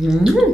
อืม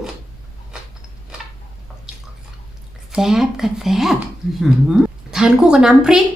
แซ่บค่ะแซ่บอื้อหือทานคู่กับน้ำพริก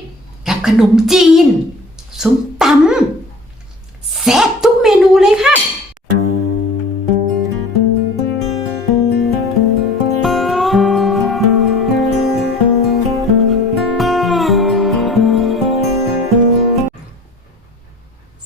กับขนมจีนส้มตำแซ่บทุกเมนูเลยค่ะ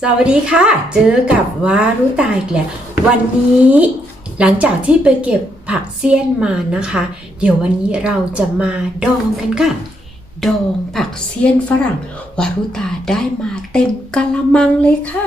สวัสดีค่ะ เจอกับวารุตาอีกแล้ว วันนี้ หลังจากที่ไปเก็บผักเสี้ยนมานะคะ เดี๋ยววันนี้เราจะมาดองกันค่ะ ดองผักเสี้ยนฝรั่งวารุตาได้มาเต็มกะละมังเลยค่ะ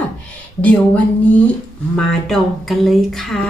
เดี๋ยววันนี้มาดองกันเลยค่ะ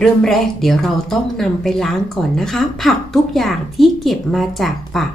เริ่มแรกเดี๋ยวเราต้องนำไปล้างก่อนนะคะ ผักทุกอย่างที่เก็บมาจากป่า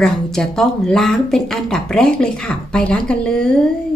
เราจะต้องล้างเป็นอันดับแรกเลยค่ะ ไปล้างกันเลย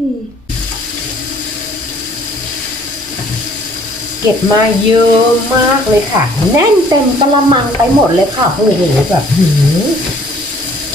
เก็บมาเยอะมากเลยค่ะ แน่นเต็มกระมังไปหมดเลยค่ะโอ้โหแบบหื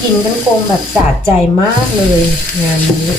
กินกันโกงแบบสะใจมากเลย งานนี้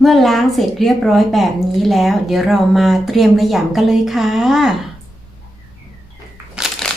เมื่อล้างเสร็จเรียบร้อยแบบนี้แล้ว เดี๋ยวเรามาเตรียมขยำกันเลยค่ะ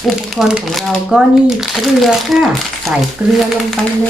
อุปกรณ์ของเราก็นี่เกลือค่ะ ใส่เกลือลงไปเล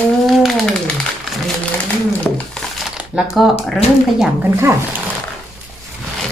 ย แล้วก็เริ่มขยำกันค่ะ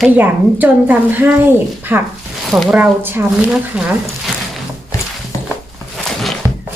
ขยำจนทำให้ผักของเราช้ำนะคะ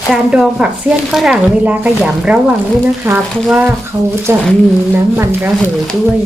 การดองผักเสี้ยนฝรั่งเวลาขยำระวังด้วยนะคะ เพราะว่าเขาจะมีน้ำมันระเหยด้วย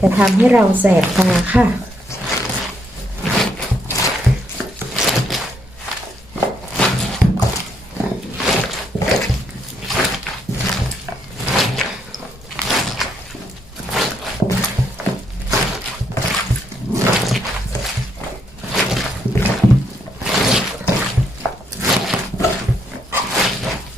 จะทำให้เราแสบตาค่ะ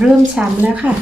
เริ่มช้ำแล้วค่ะ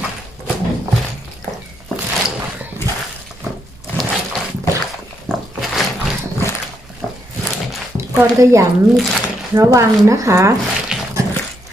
ก่อนขยำระวังนะคะ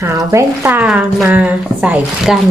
หาแว่นตามาใส่กัน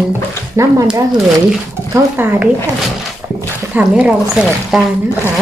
น้ำมันระเหยเข้าตาด้วยค่ะจะทำให้เราแสบตานะคะ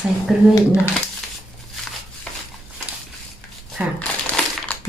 ใส่เกลืออีกหน่อยค่ะ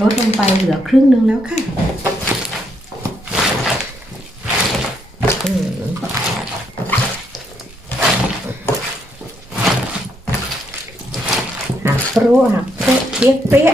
ลดลงไปเหลือครึ่งหนึ่งแล้วค่ะหักโปรหักโปรเปียเปรี้ย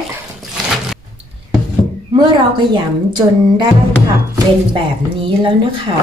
เมื่อเราขยำจนได้ผักเป็นแบบนี้แล้วนะคะ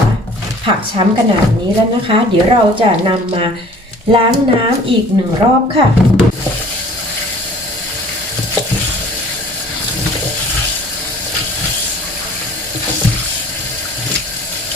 ผักช้ำขนาดนี้แล้วนะคะ เดี๋ยวเราจะนำมาล้างน้ำอีกหนึ่งรอบค่ะ หลัง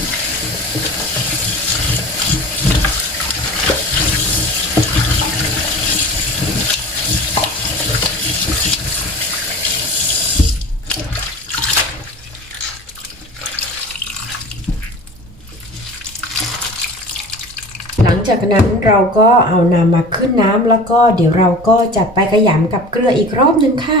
จากนั้นเราก็เอานำมาขึ้นน้ำแล้วก็เดี๋ยวเราก็จะไปขยำกับเกลืออีกรอบหนึ่งค่ะ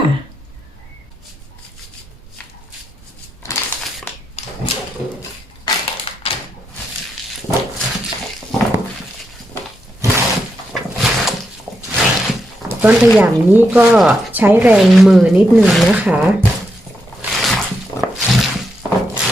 ต้นขยำนี่ก็ใช้แรงมือนิดหนึ่งนะคะ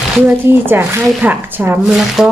เพื่อที่จะให้ผักช้ำแล้วก็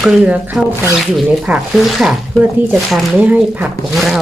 เกลือเข้าไปอยู่ในผักด้วยค่ะ เพื่อที่จะทำไม่ให้ผักของเรา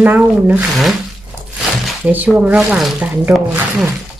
เน่านะคะ ในช่วงระหว่างการดองค่ะ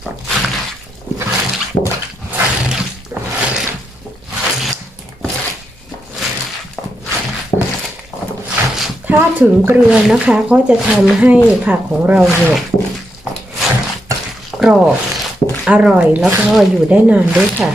ถึงเกลือนะคะ ก็จะทำให้ผักของเราเนี่ยกรอบอร่อยแล้วก็อยู่ได้นานด้วยค่ะ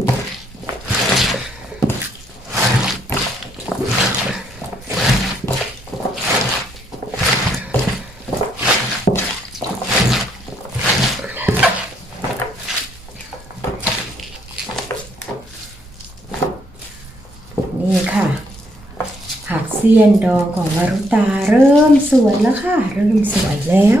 เตียนดองของวารุตาเริ่มสวยแล้วค่ะ เริ่มสวยแล้ว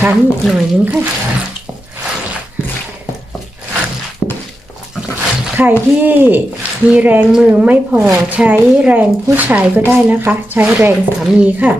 คั้นอีกหน่อยนึงค่ะ ใครที่มีแรงมือไม่พอใช้แรงผู้ชายก็ได้นะคะ ใช้แรงสามีค่ะ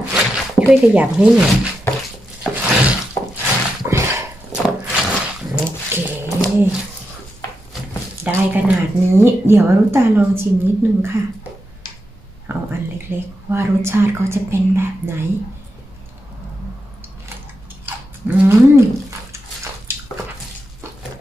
ช่วยขยับให้หน่อยโอเค ได้ขนาดนี้ เดี๋ยววารุตาลองชิมนิดนึงค่ะ เอาอันเล็กๆ ว่ารสชาติเขาจะเป็นแบบไหน อืม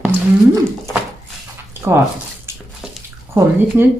อืมกรอบขมนิด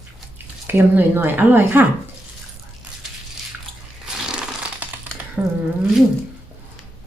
ๆ เค็มหน่อยๆ อร่อยค่ะ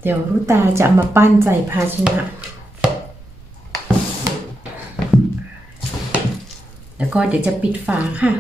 เดี๋ยวรุตาจะเอามาปั้นใส่ภาชนะ แล้วก็เดี๋ยวจะปิดฝาค่ะ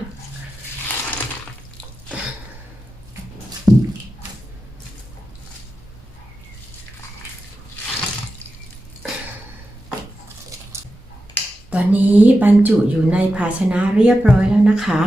อนนี้บรรจุอยู่ในภาชนะเรียบร้อยแล้วนะคะ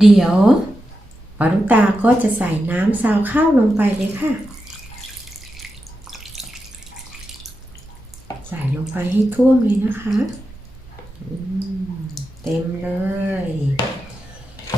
เดี๋ยวปารุตาก็จะใส่น้ำซาวข้าวลงไปเลยค่ะ ใส่ลงไปให้ท่วมเลยนะคะเต็มเลย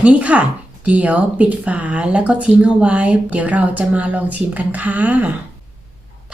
นี่ค่ะ เดี๋ยวปิดฝาแล้วก็ทิ้งเอาไว้ เดี๋ยวเราจะมาลองชิมกันค่ะ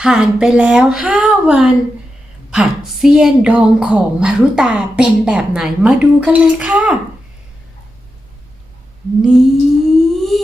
ผ่านไปแล้ว 5 วัน ผัดเสี้ยนดองของมารุตาเป็นแบบไหนมาดูกันเลยค่ะ นี่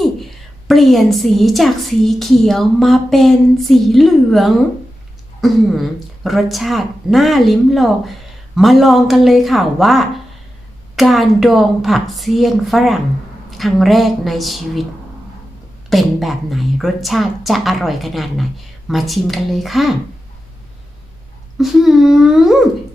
เปลี่ยนสีจากสีเขียวมาเป็นสีเหลืองอรสชาติน่าลิ้มลอง มาลองกันเลยค่ะว่า การดองผักเสี้ยนฝรั่งครั้งแรกในชีวิต เป็นแบบไหนรสชาติจะอร่อยขนาดไหน มาชิมกันเลยค่ะ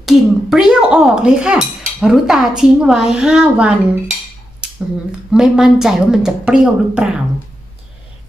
กลิ่นเปรี้ยวออกเลยค่ะรุตาทิ้งไว้ห้าวันไม่มั่นใจว่ามันจะเปรี้ยวหรือเปล่า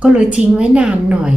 ก็เลยทิ้งไว้นานหน่อย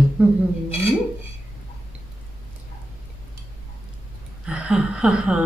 อ่าฮ่าฮ่าฮ่า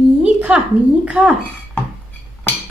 นี้ค่ะ นี้ค่ะ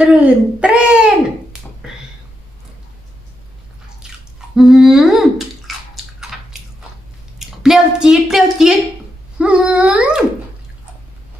ตื่นเต้นอืมเปรี้ยวจี๊ดเปรี้ยวจี๊ด หืม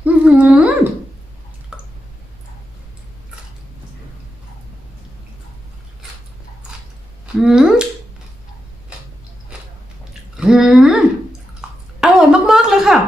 หืมหืมหืม อร่อยมากๆเลยค่ะ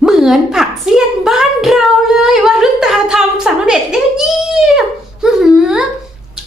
เหมือนผักเสี้ยนบ้านเราเลยว่ารุตาทำสำเร็จได้เยี่ยม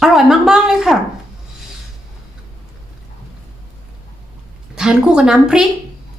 อร่อยมากๆเลยค่ะ ทานคู่กับน้ำพริก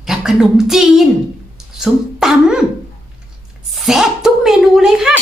กับขนมจีนส้มตำแซ่บทุกเมนูเลยค่ะ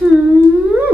อืม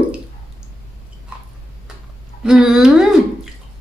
อืม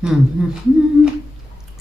อืมอืมอืม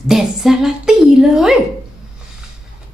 เด็ดสลัดตีเลยอืม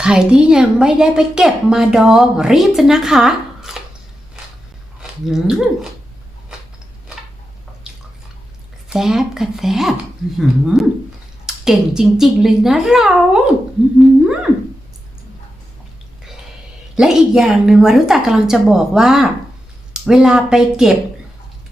ใครที่ยังไม่ได้ไปเก็บมาดองรีบจะนะคะแซบค่ะแซบเก่งจริง ๆ เลยนะเราและอีกอย่างหนึ่งวารุตากำลังจะบอกว่า เวลาไปเก็บ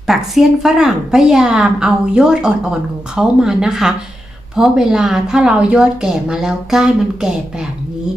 ปักเซียนฝรั่งพยายามเอายอดอ่อนๆของเขามานะคะ เพราะเวลาถ้าเรายอดแก่มาแล้วก้านมันแก่แบบนี้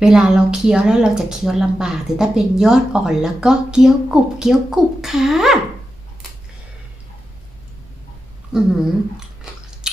เวลาเราเคี้ยวแล้วเราจะเคี้ยวลำบากแต่ถ้าเป็นยอดอ่อนแล้วก็เคี้ยวกรุบเคี้ยวกรุบค่ะอืม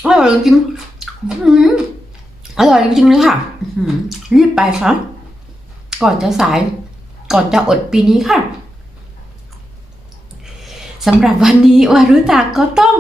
อร่อยจริงอืมอร่อยจริงเลยค่ะรีบไปซะก่อนจะสายก่อนจะอดปีนี้ค่ะสำหรับวันนี้วารุตาก็ต้อง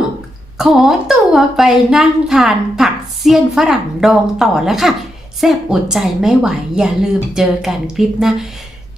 ขอตัวไปนั่งทานผักเสี้ยนฝรั่งดองต่อแล้วค่ะแซ่บอดใจไม่ไหว อย่าลืมเจอกันคลิปหน้า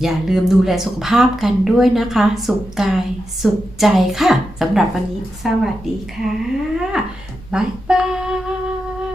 อย่าลืมดูแลสุขภาพกันด้วยนะคะ สุขกายสุขใจค่ะสำหรับวันนี้สวัสดีค่ะ บ๊ายบาย